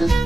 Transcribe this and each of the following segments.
Growing,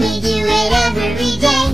we do it every day.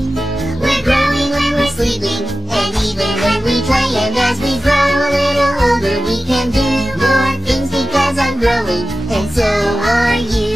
We're growing when we're sleeping, and even when we play. And as we grow a little older, we can do more things because I'm growing, and so are you.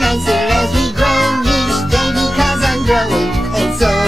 Nicer as we grow each day because I'm growing, and so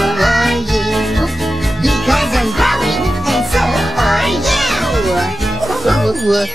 俄罗